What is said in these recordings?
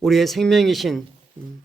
우리의 생명이신 음,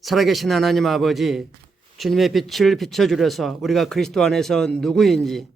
살아계신 하나님 아버지 주님의 빛을 비춰주려서 우리가 그리스도 안에서 누구인지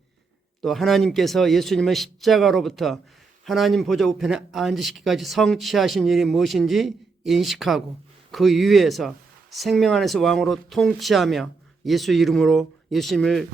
또 하나님께서 예수님을 십자가로부터 하나님 보좌 우편에 앉으시기까지 성취하신 일이 무엇인지 인식하고 그 이후에서 생명 안에서 왕으로 통치하며 예수 이름으로 예수님을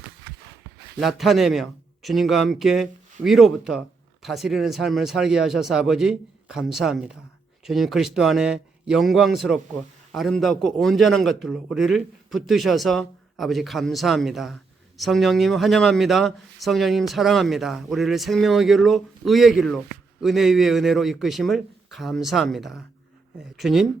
나타내며 주님과 함께 위로부터 다스리는 삶을 살게 하셔서 아버지 감사합니다. 주님 그리스도 안에 영광스럽고 아름답고 온전한 것들로 우리를 붙드셔서 아버지 감사합니다. 성령님 환영합니다. 성령님 사랑합니다. 우리를 생명의 길로 의의 길로 은혜 위에 은혜로 이끄심을 감사합니다. 예, 주님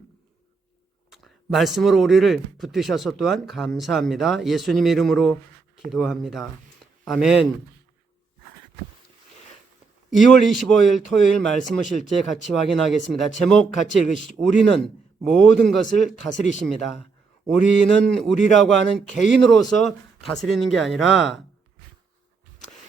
말씀으로 우리를 붙드셔서 또한 감사합니다. 예수님 이름으로 기도합니다. 아멘. 2월 25일 토요일 말씀을 실제 같이 확인하겠습니다. 제목 같이 읽으시죠. 우리는 모든 것을 다스리십니다. 우리는 우리라고 하는 개인으로서 다스리는 게 아니라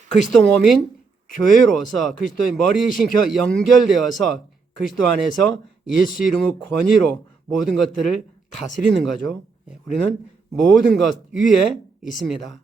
그리스도 몸인 교회로서 그리스도의 머리이신 교 연결되어서 그리스도 안에서 예수 이름의 권위로 모든 것들을 다스리는 거죠. 예, 우리는 모든 것 위에 있습니다.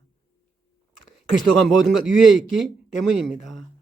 그리스도가 모든 것 위에 있기 때문입니다.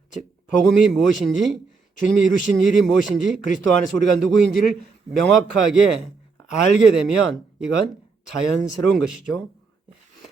즉 복음이 무엇인지 주님이 이루신 일이 무엇인지 그리스도 안에서 우리가 누구인지를 명확하게 알게 되면 이건 자연스러운 것이죠.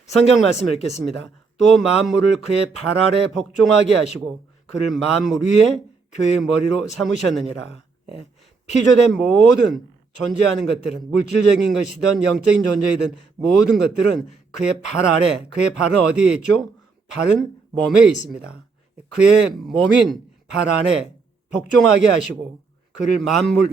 성경 말씀 읽겠습니다. 또 만물을 그의 발 아래 복종하게 하시고 그를 만물 위에 교회의 머리로 삼으셨느니라. 예. 피조된 모든 존재하는 것들은 물질적인 것이든 영적인 존재이든 모든 것들은 그의 발 아래, 그의 발은 어디에 있죠? 발은 몸에 있습니다. 그의 몸인 발 안에 복종하게 하시고 그를 만물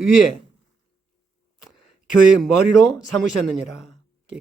위에 교회의 머리로 삼으셨느니라.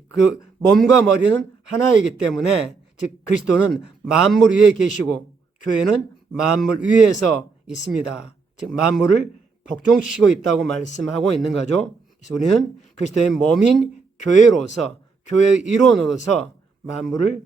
그 몸과 머리는 하나이기 때문에 즉 그리스도는 만물 위에 계시고 교회는 만물 위에서 있습니다. 즉 만물을 복종시키고 있다고 말씀하고 있는 거죠. 그래서 우리는 그리스도의 몸인 교회로서 교회의 일원으로서 만물을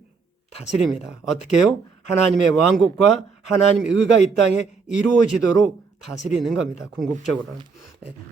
다스립니다. 어떻게요? 하나님의 왕국과 하나님의 의가 이 땅에 이루어지도록 다스리는 겁니다. 궁극적으로.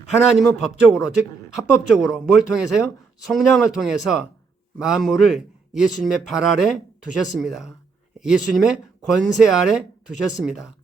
하나님은 법적으로, 즉 합법적으로 뭘 통해서요? 성령을 통해서 만물을 예수님의 발 아래 두셨습니다. 예수님의 권세 아래 두셨습니다.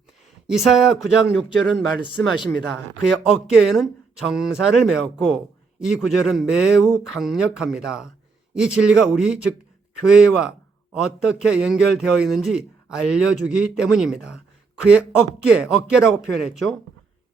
이사야 9장 6절은 말씀하십니다. 그의 어깨에는 정사를 메었고 이 구절은 매우 강력합니다. 이 진리가 우리 즉 교회와 어떻게 연결되어 있는지 알려주기 때문입니다. 그의 어깨, 어깨라고 표현했죠.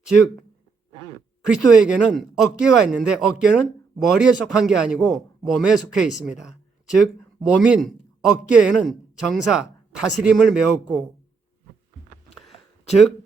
즉 그리스도에게는 어깨가 있는데 어깨는 머리에 속한 게 아니고 몸에 속해 있습니다. 즉 몸인 어깨에는 정사, 다스림을 메웠고 즉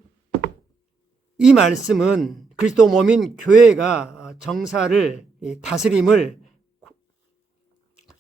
이 말씀은 그리스도 몸인 교회가 정사를 다스림을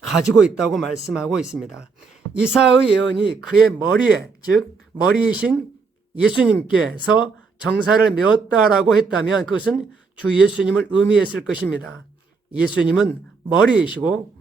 가지고 있다고 말씀하고 있습니다. 이사의 예언이 그의 머리에 즉 머리이신 예수님께서 정사를 메었다라고 했다면 그것은 주 예수님을 의미했을 것입니다. 예수님은 머리이시고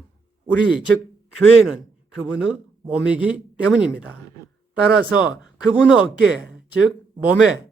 우리 즉 교회는 그분의 몸이기 때문입니다. 따라서 그분의 어깨 즉 몸에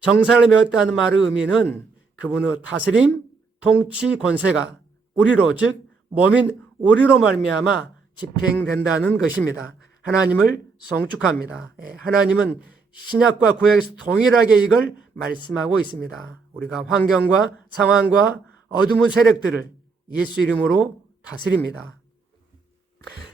정사를 메었다는 말의 의미는 그분의 다스림, 통치 권세가 우리로 즉 몸인 우리로 말미암아 집행된다는 것입니다. 하나님을 송축합니다. 예, 하나님은 신약과 구약에서 동일하게 이걸 말씀하고 있습니다. 우리가 환경과 상황과 어둠의 세력들을 예수 이름으로 다스립니다.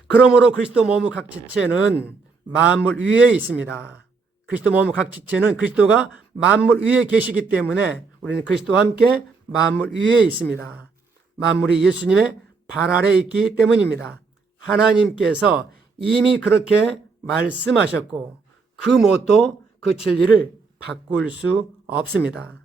그러므로 그리스도 몸의 각 지체는 만물 위에 있습니다. 그리스도 몸의 각 지체는 그리스도가 만물 위에 계시기 때문에 우리는 그리스도와 함께 만물 위에 있습니다. 만물이 예수님의 발 아래 있기 때문입니다. 하나님께서 이미 그렇게 말씀하셨고 그 뭣도 그 진리를 바꿀 수 없습니다.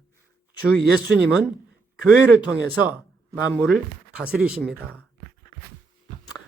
주 예수님은 교회를 통해서 만물을 다스리십니다.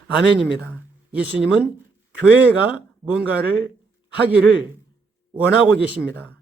아멘입니다. 예수님은 교회가 뭔가를 하기를 원하고 계십니다.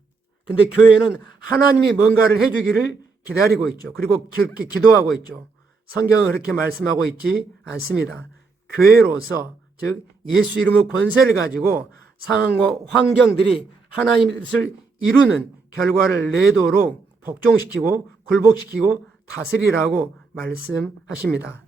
근데 교회는 하나님이 뭔가를 해주기를 기다리고 있죠. 그리고 기도하고 있죠. 성경은 그렇게 말씀하고 있지 않습니다. 교회로서 즉 예수 이름의 권세를 가지고 상황과 환경들이 하나님의 뜻을 이루는 결과를 내도록 복종시키고 굴복시키고 다스리라고 말씀하십니다.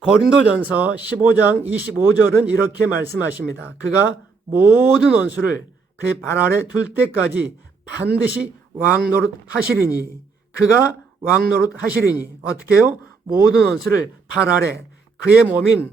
고린도전서 15장 25절은 이렇게 말씀하십니다. 그가 모든 원수를 그의 발 아래 둘 때까지 반드시 왕노릇 하시리니 그가 왕노릇 하시리니 어떻게요? 모든 원수를 발 아래 그의 몸인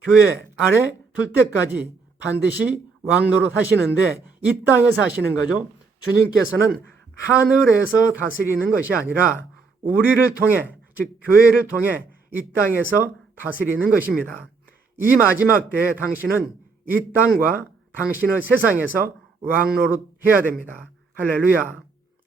교회 아래 둘 때까지 반드시 왕노릇 하시는데 이 땅에서 하시는 거죠. 주님께서는 하늘에서 다스리는 것이 아니라 우리를 통해 즉 교회를 통해 이 땅에서 다스리는 것입니다. 이 마지막 때에 당신은 이 땅과 당신을 세상에서 왕노릇 해야 됩니다. 할렐루야.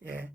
예.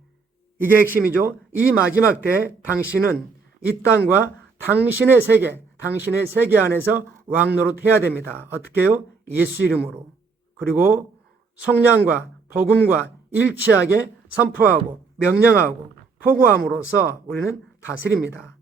이게 핵심이죠. 이 마지막 때 당신은 이 땅과 당신의 세계, 당신의 세계 안에서 왕노릇 해야 됩니다. 어떻게요? 예수 이름으로. 그리고 성량과 복음과 일치하게 선포하고 명령하고 포고함으로써 우리는 다스립니다.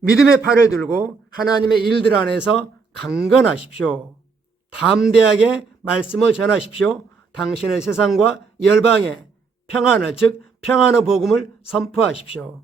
믿음의 팔을 들고 하나님의 일들 안에서 강건하십시오. 담대하게 말씀을 전하십시오. 당신의 세상과 열방에 평안을 즉 평안의 복음을 선포하십시오.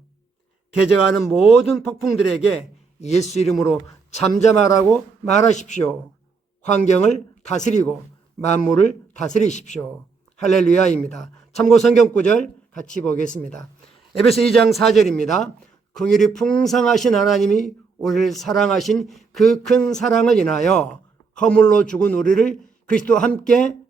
대적하는 모든 폭풍들에게 예수 이름으로 잠잠하라고 말하십시오. 환경을 다스리고 만물을 다스리십시오. 할렐루야입니다. 참고 성경 구절 같이 보겠습니다. 에베소 2장 4절입니다. 긍휼이 풍성하신 하나님이 우리를 사랑하신 그 큰 사랑을 인하여 허물로 죽은 우리를 그리스도와 함께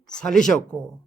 살리셨고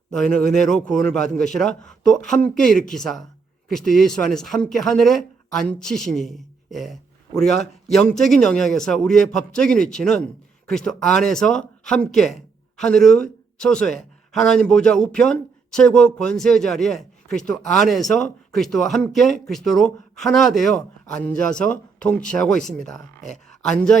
너희는 은혜로 구원을 받은 것이라 또 함께 일으키사 그리스도 예수 안에서 함께 하늘에 앉히시니 예. 우리가 영적인 영역에서 우리의 법적인 위치는 그리스도 안에서 함께 하늘의 초소에 하나님 보좌 우편 최고 권세의 자리에 그리스도 안에서 그리스도와 함께 그리스도로 하나 되어 앉아서 통치하고 있습니다. 예. 앉아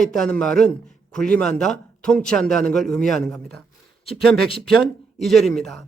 있다는 말은 군림한다, 통치한다는 걸 의미하는 겁니다. 시편 110편 2절입니다.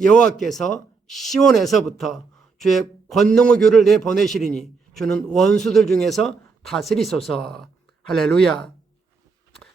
여호와께서 시온에서부터 주의 권능의 교를 내 보내시리니 주는 원수들 중에서 다스리소서. 할렐루야.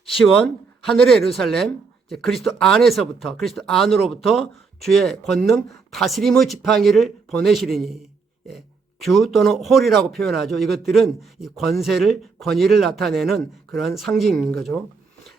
시원 하늘의 예루살렘 그리스도 안에서부터 그리스도 안으로부터 주의 권능 다스림의 지팡이를 보내시리니 예, 규 또는 홀이라고 표현하죠. 이것들은 권세를 권위를 나타내는 그런 상징인 거죠.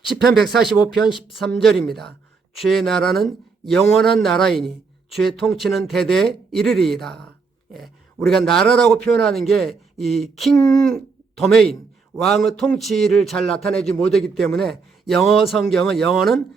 시편 145편 13절입니다. 주의 나라는 영원한 나라이니 주의 통치는 대대에 이르리이다. 예, 우리가 나라라고 표현하는 게 이 킹 도메인 왕의 통치를 잘 나타내지 못하기 때문에 영어 성경은 영어는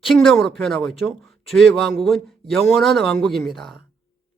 킹덤으로 표현하고 있죠. 주의 왕국은 영원한 왕국입니다.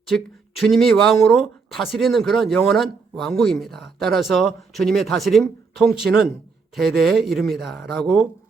즉 주님이 왕으로 다스리는 그런 영원한 왕국입니다. 따라서 주님의 다스림 통치는 대대에 이릅니다라고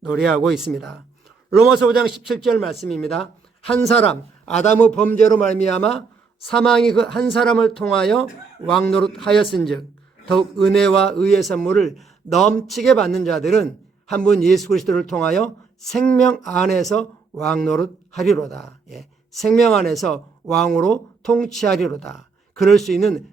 노래하고 있습니다. 로마서 5장 17절 말씀입니다. 한 사람 아담의 범죄로 말미암아 사망이 그 한 사람을 통하여 왕노릇 하였은즉 더욱 은혜와 의의 선물을 넘치게 받는 자들은 한 분 예수 그리스도를 통하여 생명 안에서 왕노릇 하리로다. 예. 생명 안에서 왕으로 통치하리로다. 그럴 수 있는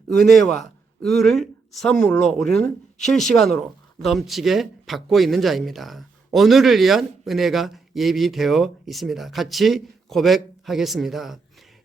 은혜와 의를 선물로 우리는 실시간으로 넘치게 받고 있는 자입니다. 오늘을 위한 은혜가 예비되어 있습니다. 같이 고백하겠습니다.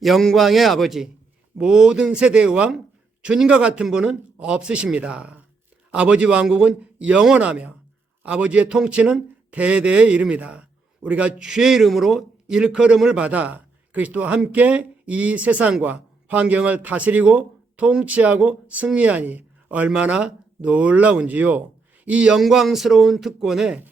영광의 아버지, 모든 세대의 왕, 주님과 같은 분은 없으십니다. 아버지 왕국은 영원하며 아버지의 통치는 대대에 이릅니다. 우리가 주의 이름으로 일컬음을 받아 그리스도와 함께 이 세상과 환경을 다스리고 통치하고 승리하니 얼마나 놀라운지요. 이 영광스러운 특권에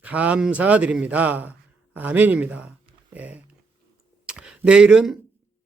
감사드립니다. 아멘입니다. 예. 내일은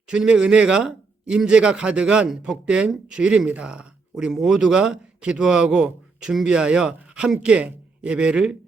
주님의 은혜가 임재가 가득한 복된 주일입니다. 우리 모두가 기도하고 준비하여 함께 예배를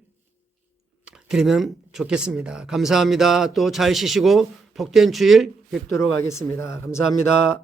드리면 좋겠습니다. 감사합니다. 또 잘 쉬시고 복된 주일 뵙도록 하겠습니다. 감사합니다.